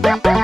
डाली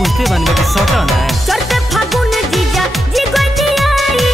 बुझते बानी बाकी सटा ना चढ़ते फागुन जीजा जी आई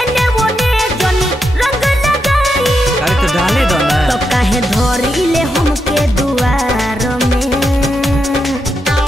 एने ओने जनी रंग लगाई। अरे तो डाले दो ना। तो काहे धरिले हमके दुआर में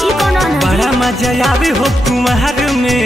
ई कोना ना बड़ा मज़ा आवे हो कुमार में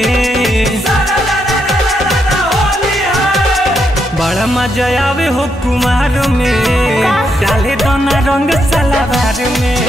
बड़ा मज़ा आवे हो कुमार में डाले दोना रंग सलवार में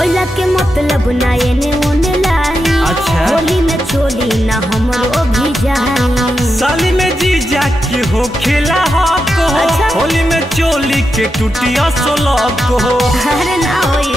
ओइला के मतलब ना एने ओने लाई। अच्छा। होली में चोली ना हमरो भी जाई साली में जीजा के हो खेला हक हो। अच्छा। होली में चोली के टूटिया सोलक हो। अरे ना होई।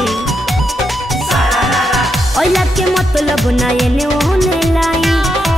ओइला के मतलब ना एने ओने लाई।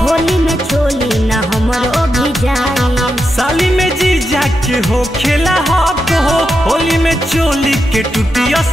होली में चोली ना हमरो भी जाई साली में जीजा के हो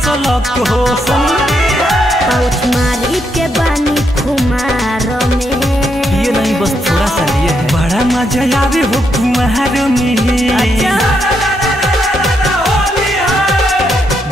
सोलक हो। पाउच मारी के बानी खुमार में। ये नहीं बस थोड़ा सा लिए है। बड़ा मज़ा आवे हो कुमार में। अच्छा।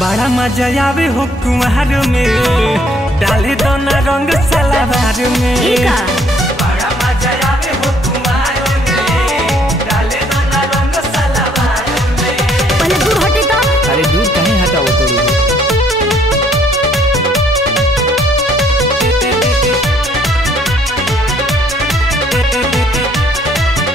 बड़ा मज़ा आवे हो कुमार में। डाले दोना रंग सलवार में।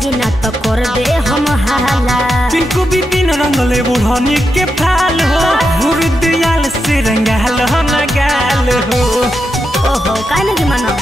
हटी जी जाजी ना तो कर दे हम हाला। पिंकू बिपिन रंगले बुढ़नी के फाल हो गुरुदयाल से रंगाल हो नगाल हो। ओहो काहे नहीं मानो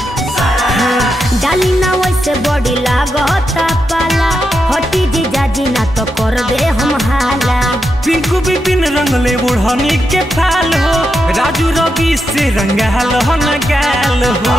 डाली ना वैसे बॉडी लागता पाला। हटी जी जाजी ना तो कर दे हम हाला। पिंकू बिपिन रंगले बुढ़नी के फाल हो राजू रवि से रंगाल हो नगाल हो।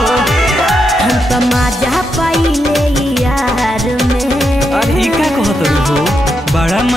हम तो मज़ा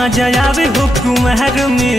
मज़ा आवे हो हर में।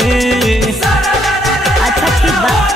अच्छा ठीक बात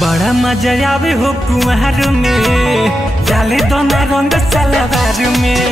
बड़ा मज़ा आवे हो कुमार में। डाले दोना रंग सलवार में।